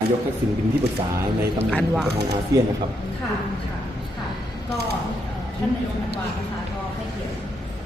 นายกทักษิณเป็นที่ปรึกษาในตำแหน่อังนวาประธานอาเซียนนะครับ ค่ะ ค่ะ ค่ะ ก็เอ่อท่านนายกอันวานะคะก็ให้เกียรติ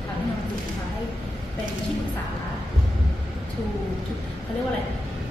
ทางนายกนะคะให้เป็นที่ปรึกษา to to เขาเรียกว่าอะไร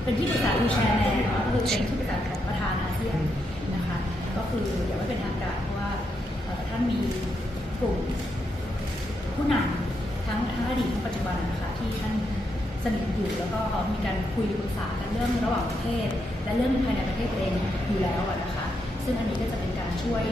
เป็นที่ปรึกษา to share แนวก็คือเป็นที่ปรึกษาของประธานอาเซียนนะคะ ก็คืออย่างไม่เป็นทางการเพราะว่าเอ่อท่านมีกลุ่มผู้นำทั้งทั้งอดีตทั้งปัจจุบันนะคะที่ท่าน สนิทอยู่แล้วก็มีการคุยปรึกษากันเรื่องระหว่างประเทศ และเรื่องภายในประเทศเองอยู่แล้วอะนะคะ ซึ่งอันนี้ก็จะเป็นการช่วย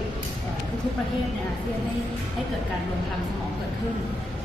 เอ่อทุกๆประเทศในอาเซียนให้ให้เกิดการรวมพลังสมองเกิดขึ้น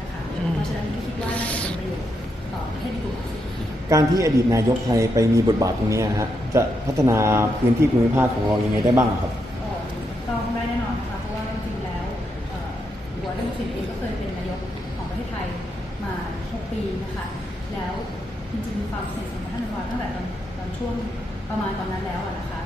นะคะอืมเพราะฉะนั้นก็คิดว่าน่าจะเป็นประโยชน์ต่อประเทศในกลุ่มอาเซียนการที่อดีตนายกไทยไปมีบทบาทตรงนี้นะฮะจะพัฒนาพื้นที่ภูมิภาคของเรายังไงได้บ้างครับก็ต้องได้แน่นอนนะคะเพราะว่าจริงๆแล้วเอ่อหัวรัฐมนตรีเองก็เคยเป็นนายกของประเทศไทยมา 6 ปีนะคะ แล้วจริงๆมีความสนิทสนมกับท่านนายกตั้งแต่ตอนตอนช่วงประมาณตอนนั้นแล้วอะนะคะ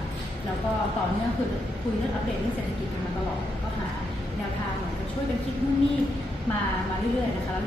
แล้วก็ต่อเนื่องคือคุยเรื่องอัปเดตเรื่องเศรษฐกิจกันมาตลอดก็หาแนวทางเหมือนกับช่วยกันคิดนู่นนี่มามาเรื่อยๆนะคะแล้ว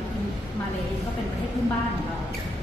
มาเลเองก็เป็นประเทศเพื่อนบ้านของเรา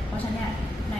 เพราะฉะนั้นเนี่ยใน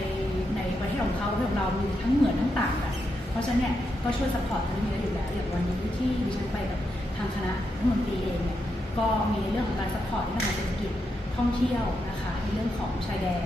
ในประเทศของเขาประเทศของเรามีทั้งเหมือนทั้งต่างกันเพราะฉะนั้นเนี่ยก็ช่วยสปอร์ตเรื่องนี้อยู่แล้วอย่างวันนี้ที่ดิฉันไปกับทางคณะรัฐมนตรีเองเนี่ยก็มีในเรื่องของการสปอร์ตในเรื่องของเศรษฐกิจ ท่องเที่ยวนะคะในเรื่องของชายแดน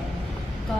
ก็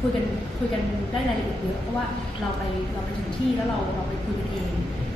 คุยกันคุยกันได้รายละเอียดเยอะเพราะว่าเราไปเราไปถึงที่แล้วเราเราไปคุยกันเอง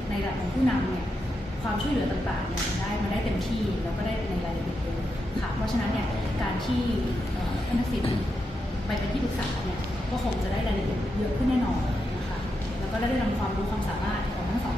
ในระดับของผู้นำเนี่ยความช่วยเหลือต่างๆเนี่ยมันได้มันได้เต็มที่แล้วก็ได้ในรายละเอียดเยอะค่ะเพราะฉะนั้นเนี่ยการที่ท่านทักษิณไปเป็นที่ปรึกษาเนี่ยก็คงจะได้รายละเอียดเยอะขึ้นแน่นอนนะคะแล้วก็ได้นำความรู้ความสามารถของทั้งสอง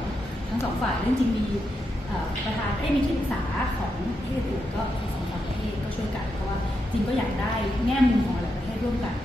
ทั้งสองฝ่ายเรื่องจริงมีประธานเอ้มีที่ปรึกษาของประเทศอื่นก็สอง ช่วยกัน เพราะว่าจริงก็อยากได้แง่มุมของหลายประเทศร่วมกัน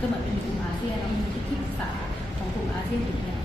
ก็เหมือนเป็นกลุ่มอาเซียนแล้วมีที่ปรึกษาของกลุ่มอาเซียนอีกเนี่ย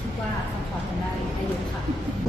คิดว่าซัพพอร์ตกันได้ได้เยอะค่ะ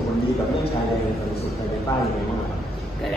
วันนี้กับเรื่องชายแดนตะวันสุดชายแดนใต้ยังไงบ้างครับ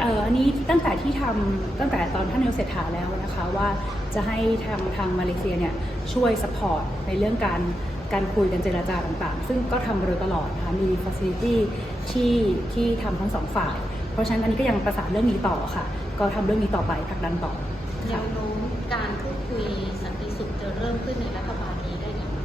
เอ่ออันนี้ตั้งแต่ที่ทำตั้งแต่ตอนท่านนายกเศรษฐาแล้วนะคะว่าจะให้ทางทางมาเลเซียเนี่ยช่วยสปอร์ตในเรื่องการการคุยกันเจรจาต่างๆ ซึ่งก็ทำมาโดยตลอดนะคะมีฟ a ซิลิตี้ที่ที่ทำทั้งสองฝ่าย เพราะฉะนั้นอันนี้ก็ยังประสานเรื่องนี้ต่อค่ะ ก็ทำเรื่องนี้ต่อไปผลักดันต่อแนวโน้มการพูดคุยสันติสุขจะเริ่มขึ้นในรัฐบาลนี้ได้ยังไง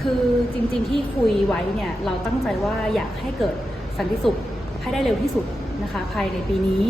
คือจริงๆที่คุยไว้เนี่ยเราตั้งใจว่าอยากให้เกิดสันติสุขให้ได้เร็วที่สุดนะคะภายในปีนี้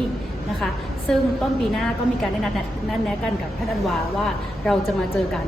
นะคะ ซึ่งต้นปีหน้าก็มีการได้นัดแนะนัดแนะกันกับท่านอันวาว่าเราจะมาเจอกัน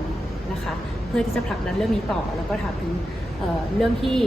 นะคะ เพื่อที่จะผลักดันเรื่องนี้ต่อแล้วก็ถามถึงเอ่อเรื่องที่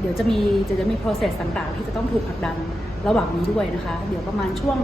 เอ่อเดี๋ยวจะมีจะจะมี process ต่างๆ ที่จะต้องถูกผลักดันระหว่างนี้ด้วยนะคะ เดี๋ยวประมาณช่วง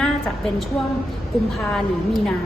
น่าจะเป็นช่วงกุมภาหรือมีนา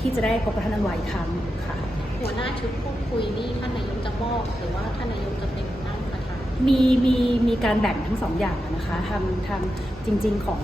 ที่จะได้พบกับท่านอันวาอีกครั้งค่ะ หัวหน้าชุดพูดคุยนี่ท่านนายกจะมอบหรือว่าท่านนายกจะเป็นนั่งประธานมีมีมีการแบ่งทั้งสองอย่างอะนะคะทำทำจริง ๆของ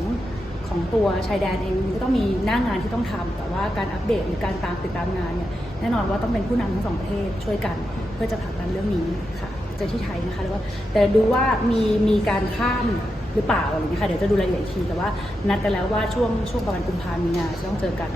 ของตัวชายแดนเองมันก็ต้องมีหน้างานที่ต้องทำแต่ว่าการอัปเดตหรือการตามติดตามงานเนี่ยแน่นอนว่าต้องเป็นผู้นำทั้งสองประเทศช่วยกันเพื่อจะผลักดันเรื่องนี้ค่ะ เจอที่ไทยนะคะแล้วว่าแต่ดูว่ามีมีการข้ามหรือเปล่าอะไรอย่างเงี้ยค่ะเดี๋ยวจะดูรายละเอียดอีกทีแต่ว่านัดกันแล้วว่าช่วงช่วงประมาณกุมภามีนาจะต้องเจอกัน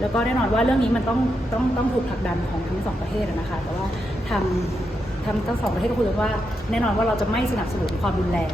แล้วก็แน่นอนว่าเรื่องนี้มันต้องต้องต้องถูกผลักดันของทั้งสองประเทศอะนะคะ แต่ว่าทำทางทั้งสองประเทศก็คุยกันว่า แน่นอนว่าเราจะไม่สนับสนุนความรุนแรง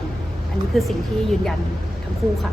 อันนี้คือสิ่งที่ยืนยันทั้งคู่ค่ะ